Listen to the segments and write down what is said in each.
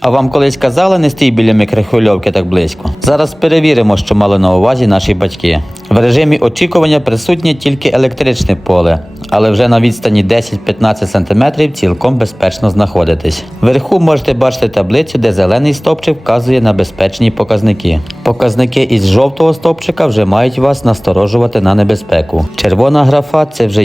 А вам колись казали не стій біля мікрохвильовки так близько? Зараз перевіримо, що мали на увазі наші батьки. В режимі очікування присутнє тільки електричне поле, але вже на відстані 10-15 см цілком безпечно знаходитись. Вверху можете бачити таблицю, де зелений стовпчик вказує на безпечні показники. Показники із жовтого стовпчика вже мають вас насторожувати на небезпеку. Червона графа це вже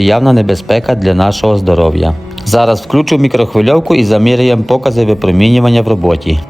явна небезпека для нашого здоров'я. Зараз включу мікрохвильовку і заміряємо покази випромінювання в роботі.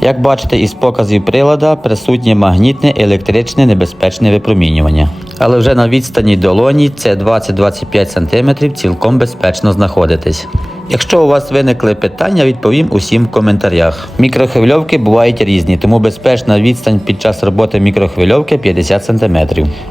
Як бачите із показів прилада, присутнє магнітне електричне небезпечне випромінювання. Але вже на відстані долоні це 20-25 см цілком безпечно знаходитись. Якщо у вас виникли питання, відповім усім в коментарях. Мікрохвильовки бувають різні, тому безпечна відстань під час роботи мікрохвильовки 50 см.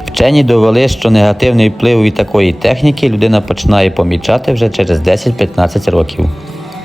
Вчені довели, що негативний вплив від такої техніки людина починає помічати вже через 10-15 років.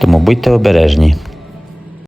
Тому будьте обережні.